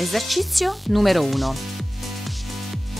Esercizio numero 1.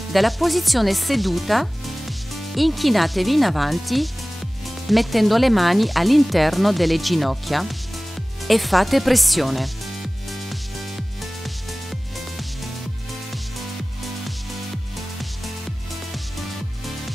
Dalla posizione seduta, inchinatevi in avanti mettendo le mani all'interno delle ginocchia e fate pressione.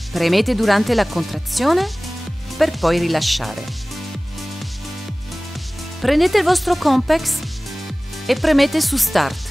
Premete durante la contrazione per poi rilasciare. Prendete il vostro Compex e premete su Start.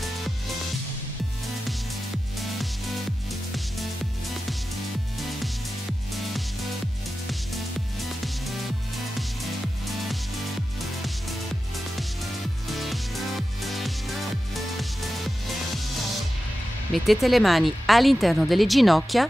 Mettete le mani all'interno delle ginocchia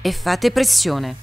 e fate pressione.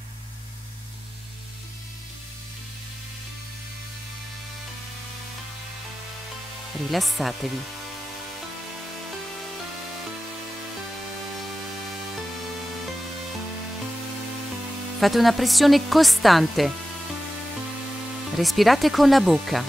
Rilassatevi. Fate una pressione costante. Respirate con la bocca.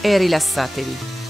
E rilassatevi.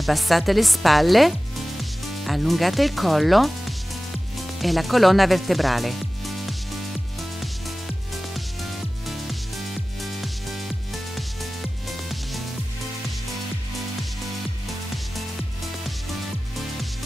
Abbassate le spalle, allungate il collo e la colonna vertebrale.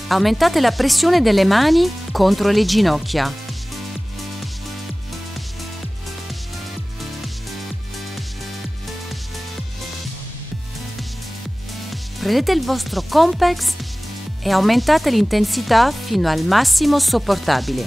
Aumentate la pressione delle mani contro le ginocchia. Prendete il vostro Compex e aumentate l'intensità fino al massimo sopportabile.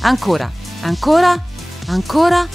Ancora, ancora, ancora,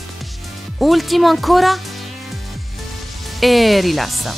ultimo ancora e rilassa.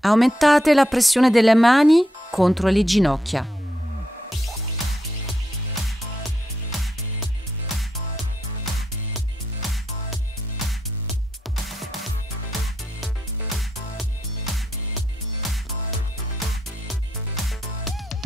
Aumentate la pressione delle mani contro le ginocchia.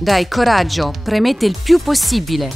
Dai, coraggio, premete il più possibile.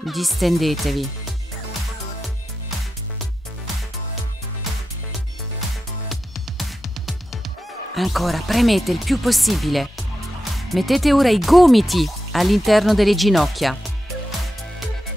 Distendetevi. Ancora, premete il più possibile. Mettete ora i gomiti all'interno delle ginocchia.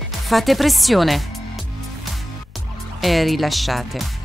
Fate pressione. E rilasciate.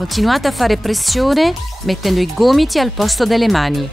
Continuate a fare pressione mettendo i gomiti al posto delle mani.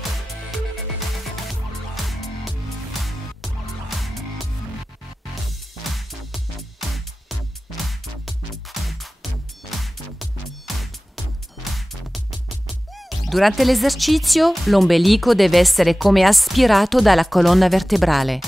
Durante l'esercizio l'ombelico deve essere come aspirato dalla colonna vertebrale.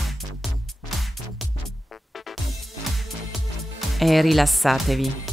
E rilassatevi.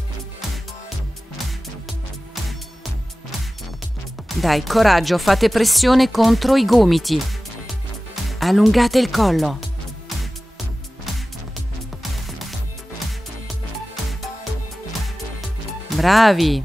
Dai, coraggio, fate pressione contro i gomiti. Allungate il collo. Bravi!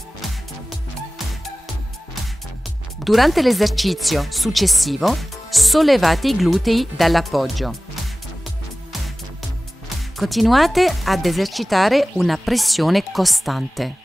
Durante l'esercizio successivo, sollevate i glutei dall'appoggio. Continuate ad esercitare una pressione costante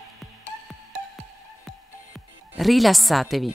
rilassatevi.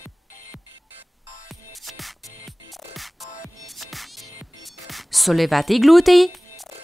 Sollevate i glutei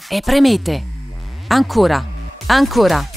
e premete. Ancora, ancora.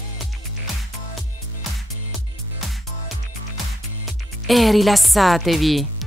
E rilassatevi.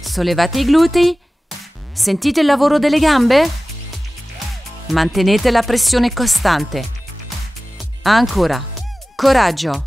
Sollevate i glutei. Sentite il lavoro delle gambe? Mantenete la pressione costante. Ancora. Coraggio.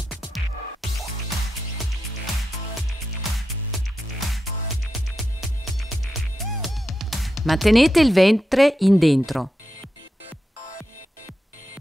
Mantenete il ventre in dentro.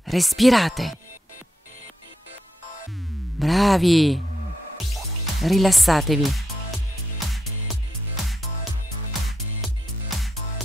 Respirate. Bravi. Rilassatevi.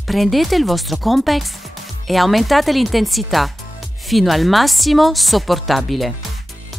Prendete il vostro compax e aumentate l'intensità fino al massimo sopportabile.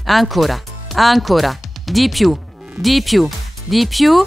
Ancora, ancora, di più, di più, di più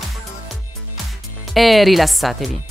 e rilassatevi.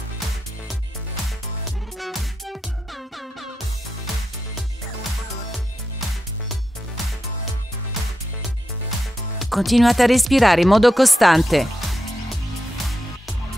Continuate a respirare in modo costante.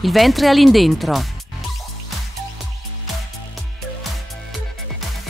Il ventre all'indentro.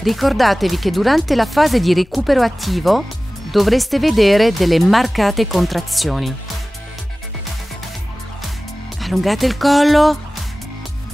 Ricordatevi che durante la fase di recupero attivo dovreste vedere delle marcate contrazioni. Allungate il collo,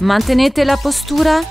mantenete la postura,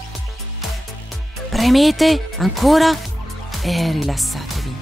premete ancora e rilassatevi.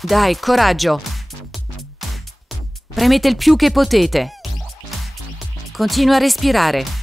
Dai, coraggio! Premete il più che potete. Continua a respirare.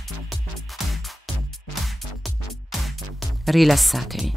Rilassatevi.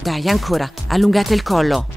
Dai, ancora, allungate il collo.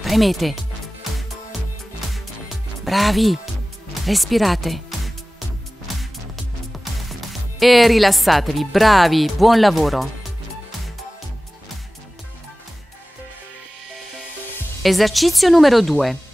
Premete. Bravi. Respirate. E rilassatevi, bravi, buon lavoro. Esercizio numero 2.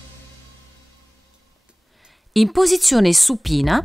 In posizione supina,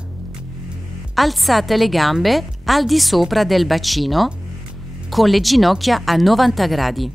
alzate le gambe al di sopra del bacino con le ginocchia a 90 gradi.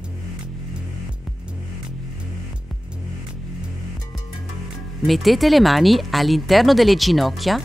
Mettete le mani all'interno delle ginocchia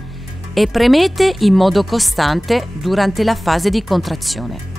e premete in modo costante durante la fase di contrazione.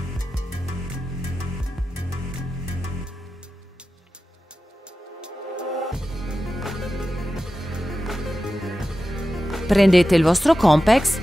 Prendete il vostro Compex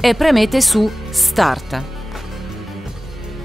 e premete su Start.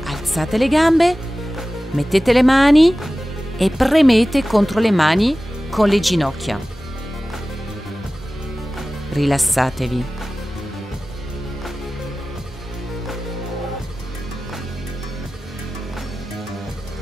Alzate le gambe, mettete le mani e premete contro le mani con le ginocchia. Rilassatevi.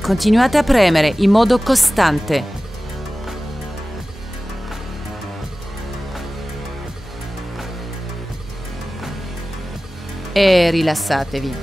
Continuate a premere in modo costante. E rilassatevi.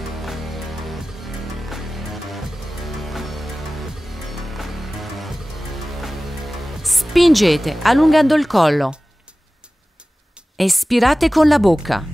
Spingete allungando il collo. Espirate con la bocca.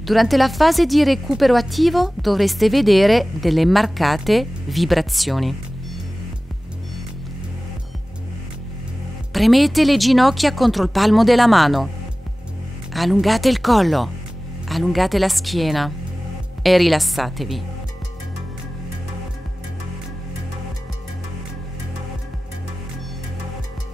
Durante la fase di recupero attivo dovreste vedere delle marcate vibrazioni. Premete le ginocchia contro il palmo della mano. Allungate il collo, allungate la schiena e rilassatevi.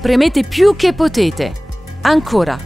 Premete più che potete. Ancora.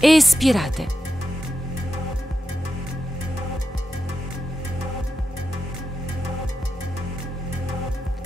Espirate.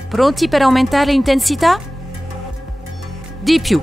Pronti per aumentare l'intensità? Di più.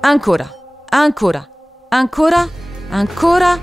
Ancora. Ancora. Ancora. Ancora.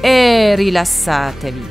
E rilassatevi.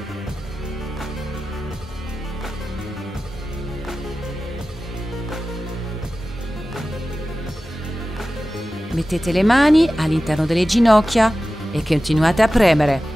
Mettete le mani all'interno delle ginocchia e continuate a premere.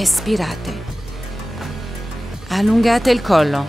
Espirate. Allungate il collo.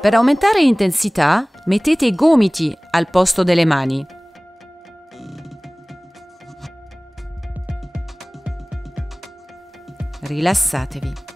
Per aumentare l'intensità, mettete i gomiti al posto delle mani. Rilassatevi.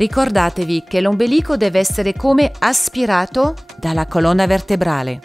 Ricordatevi che l'ombelico deve essere come aspirato dalla colonna vertebrale.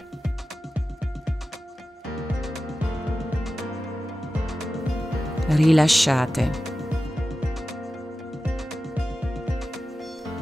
Rilasciate.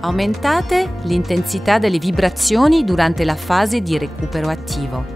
Aumentate l'intensità delle vibrazioni durante la fase di recupero attivo.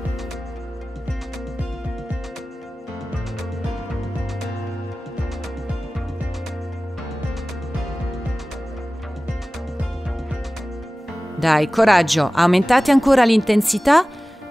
Dai, coraggio, aumentate ancora l'intensità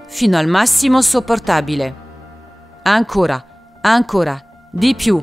fino al massimo sopportabile. Ancora, ancora, di più,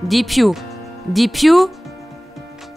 di più, di più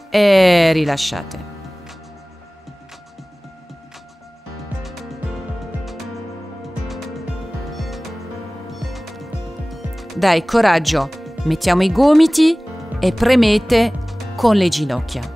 e rilasciate. Dai, coraggio, mettiamo i gomiti e premete con le ginocchia.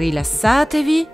Rilassatevi.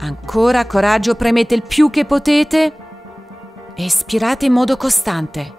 Ancora coraggio, premete il più che potete. Espirate in modo costante.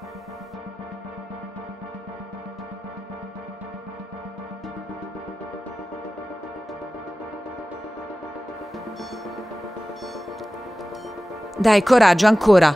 Dai, coraggio, ancora.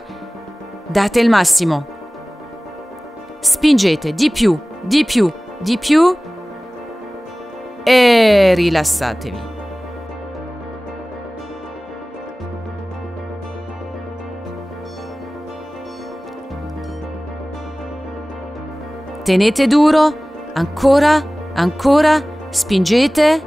Date il massimo. Spingete di più, di più, di più e rilassatevi. Tenete duro, ancora, ancora, spingete.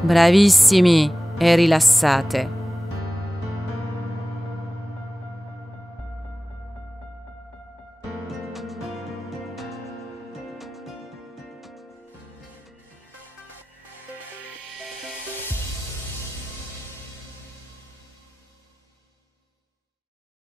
Bravissimi e rilassate.